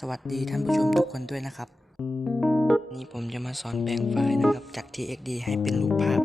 สวัสดีท่านผู้ชมทุกคนด้วยนะครับ นี่ผมจะมาสอนแปลงไฟล์นะครับ จาก TXD ให้เป็นรูปภาพ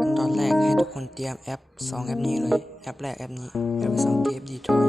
ขั้นตอนแรกให้ทุกคนเตรียมแอป 2 แอปนี้เลย แอปแรกแอปนี้ แอปที่สอง TXD Toy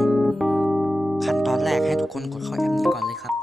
ขั้นตอนแรกให้ทุกคนกดเข้าแอปนี้ก่อนเลยครับ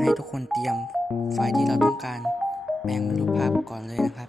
ให้ทุกคนเตรียมไฟล์ที่เราต้องการแปลงเป็นรูปภาพก่อนเลยนะครับ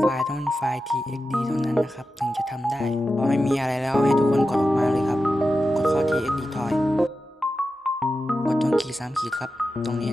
ไฟล์ต้องเป็นไฟล์ TXD เท่านั้นนะครับ ถึงจะทำได้พอไม่มีอะไรแล้วให้ทุกคนกดออกมาเลยครับ กดเข้า TXD Toy ขีดสามขีดครับ ตรงนี้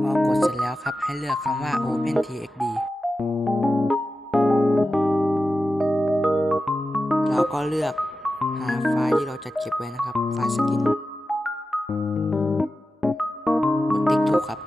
พอกดเสร็จแล้วครับให้เลือกคำว่า Open TXD แล้วก็เลือกหาไฟล์ที่เราจะเก็บไว้นะครับ ไฟล์สกินกดติ๊กถูกครับ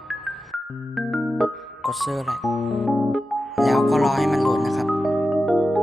กดเซอร์ไรแล้วก็รอให้มันโหลดนะครับ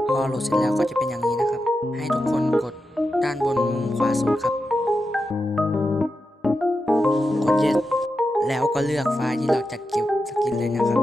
พอโหลดเสร็จแล้วก็จะเป็นอย่างนี้นะครับ ให้ทุกคนกดด้านบนมุมขวาสุดครับ แล้วก็เลือกไฟล์ที่เราจะเก็บสกินเลยนะครับ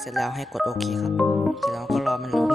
เสร็จแล้วให้กดโอเคครับ เสร็จแล้วก็รอมันโหลด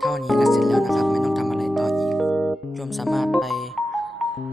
เท่านี้ก็เสร็จแล้วนะครับ ไม่ต้องทำอะไรต่ออีกโยมสามารถไป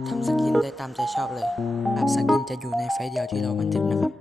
ทำสกินได้ตามใจชอบเลย ภาพสกินจะอยู่ในไฟล์เดียวที่เราบันทึกนะครับ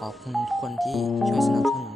ขอบคุณทุกคนที่ช่วยสนับสนุน